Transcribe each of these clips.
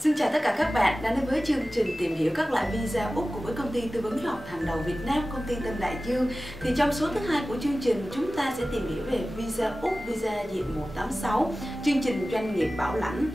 Xin chào tất cả các bạn đã đến với chương trình tìm hiểu các loại visa Úc của với công ty tư vấn du học hàng đầu Việt Nam, công ty Tân Đại Dương. Thì trong số thứ hai của chương trình chúng ta sẽ tìm hiểu về visa Úc, visa diện 186, chương trình doanh nghiệp bảo lãnh.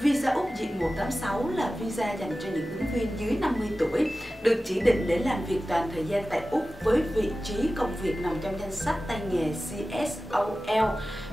Visa Úc diện 186 là visa dành cho những ứng viên dưới 50 tuổi được chỉ định để làm việc toàn thời gian tại Úc với vị trí công việc nằm trong danh sách tay nghề CSOL.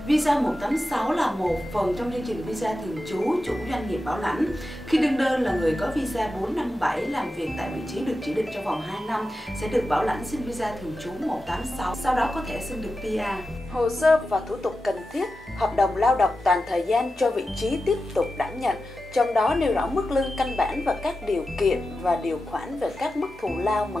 Visa 186 là một phần trong chương trình visa thường trú chủ doanh nghiệp bảo lãnh. Khi đương đơn là người có visa 457 làm việc tại vị trí được chỉ định trong vòng 2 năm sẽ được bảo lãnh xin visa thường trú 186, sau đó có thể xin được PR. Hồ sơ và thủ tục cần thiết, hợp đồng lao động toàn thời gian cho vị trí tiếp tục đảm nhận, trong đó nêu rõ mức lương căn bản và các điều kiện và điều khoản về các mức thù lao mà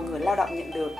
người lao động nhận được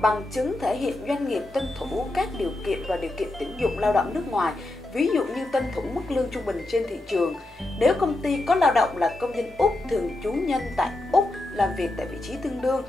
bằng chứng thể hiện doanh nghiệp tuân thủ các điều kiện và điều kiện tuyển dụng lao động nước ngoài, ví dụ như tuân thủ mức lương trung bình trên thị trường. Nếu công ty có lao động là công dân Úc thường trú nhân tại Úc làm việc tại vị trí tương đương,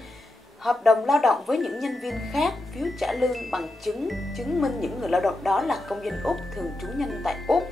hợp đồng lao động với những nhân viên khác, phiếu trả lương bằng chứng chứng minh những người lao động đó là công dân Úc thường trú nhân tại Úc.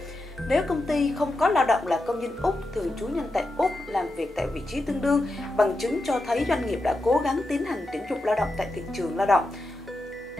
Nếu công ty không có lao động là công nhân Úc thường trú nhân tại Úc làm việc tại vị trí tương đương, bằng chứng cho thấy doanh nghiệp đã cố gắng tiến hành tuyển dụng lao động tại thị trường lao động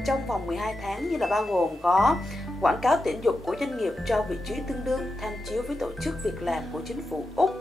trong vòng 12 tháng như là bao gồm có quảng cáo tuyển dụng của doanh nghiệp cho vị trí tương đương tham chiếu với tổ chức việc làm của chính phủ Úc.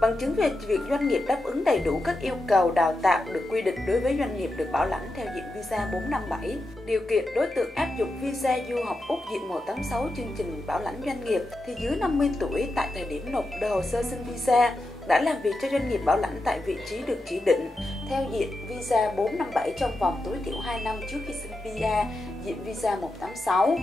Bằng chứng về việc doanh nghiệp đáp ứng đầy đủ các yêu cầu đào tạo được quy định đối với doanh nghiệp được bảo lãnh theo diện visa 457. Điều kiện đối tượng áp dụng visa du học Úc diện 186 chương trình bảo lãnh doanh nghiệp thì dưới 50 tuổi tại thời điểm nộp đơn hồ sơ xin visa đã làm việc cho doanh nghiệp bảo lãnh tại vị trí được chỉ định theo diện visa 457 trong vòng tối thiểu 2 năm trước khi xin visa diện visa 186.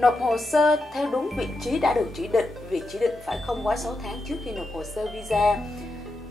Nộp hồ sơ theo đúng vị trí đã được chỉ định, việc chỉ định phải không quá 6 tháng trước khi nộp hồ sơ visa.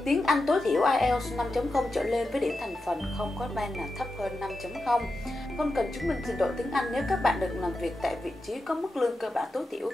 Tiếng Anh tối thiểu IELTS 5.0 trở lên với điểm thành phần không có band nào thấp hơn 5.0. Không cần chứng minh trình độ tiếng Anh nếu các bạn được làm việc tại vị trí có mức lương cơ bản tối thiểu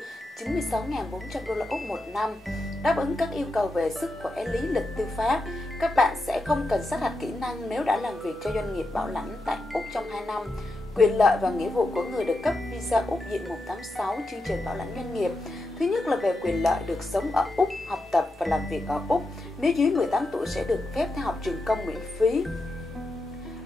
96.400 đô la Úc một năm. Đáp ứng các yêu cầu về sức khỏe, lý lịch, tư pháp, các bạn sẽ không cần sát hạch kỹ năng nếu đã làm việc cho doanh nghiệp bảo lãnh tại Úc trong 2 năm quyền lợi và nghĩa vụ của người được cấp visa Úc diện 186 chương trình bảo lãnh doanh nghiệp. Thứ nhất là về quyền lợi được sống ở Úc, học tập và làm việc ở Úc. Nếu dưới 18 tuổi sẽ được phép theo học trường công miễn phí.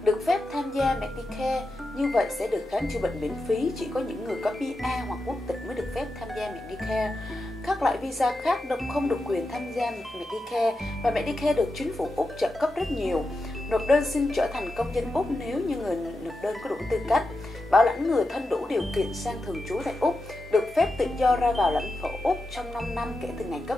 Được phép tham gia Medicare, như vậy sẽ được khám chữa bệnh miễn phí, chỉ có những người có PA hoặc quốc tịch mới được phép tham gia Medicare. Các loại visa khác không được quyền tham gia Medicare và Medicare được chính phủ Úc trợ cấp rất nhiều. Nộp đơn xin trở thành công dân Úc nếu như người nộp đơn có đủ tư cách. Bảo lãnh người thân đủ điều kiện sang thường trú tại Úc, được phép tự do ra vào lãnh thổ Úc trong 5 năm kể từ ngày cấp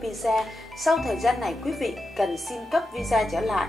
visa. Sau thời gian này, quý vị cần xin cấp visa trở lại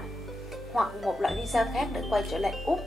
hoặc một loại visa khác để quay trở lại Úc.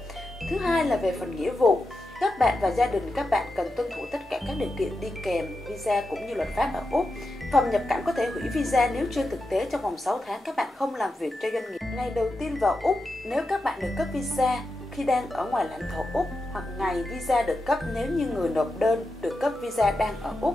Thứ hai là về phần nghĩa vụ. Các bạn và gia đình các bạn cần tuân thủ tất cả các điều kiện đi kèm visa cũng như luật pháp ở Úc. Phòng nhập cảnh có thể hủy visa nếu trên thực tế trong vòng 6 tháng các bạn không làm việc cho doanh nghiệp. Ngày đầu tiên vào Úc, nếu các bạn được cấp visa khi đang ở ngoài lãnh thổ Úc hoặc ngày visa được cấp nếu như người nộp đơn được cấp visa đang ở Úc.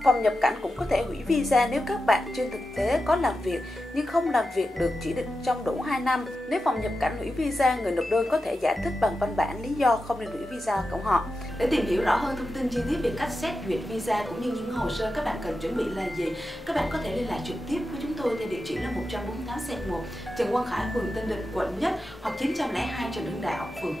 Phòng nhập cảnh cũng có thể hủy visa nếu các bạn trên thực tế có làm việc nhưng không làm việc được chỉ định trong đủ 2 năm. Nếu phòng nhập cảnh hủy visa, người nộp đơn có thể giải thích bằng văn bản lý do không nên hủy visa của họ. Để tìm hiểu rõ hơn thông tin chi tiết về cách xét duyệt visa cũng như những hồ sơ các bạn cần chuẩn bị là gì, các bạn có thể liên lạc trực tiếp với chúng tôi theo địa chỉ là 148 1 Trần Quang Khải, phường Tân Định, quận Nhất hoặc 902 Trần Hưng Đạo, phường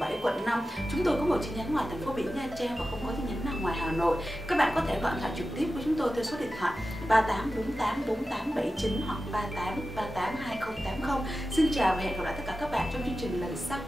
7, quận 5. Chúng tôi có một chi nhánh ngoài thành phố Biển Nha Trang và không có chi nhánh nào ngoài Hà Nội. Các bạn có thể gọi điện thoại trực tiếp với chúng chúng tôi theo số điện thoại 38484879 hoặc 38382080. Xin chào và hẹn gặp lại tất cả các bạn trong chương trình lần sau.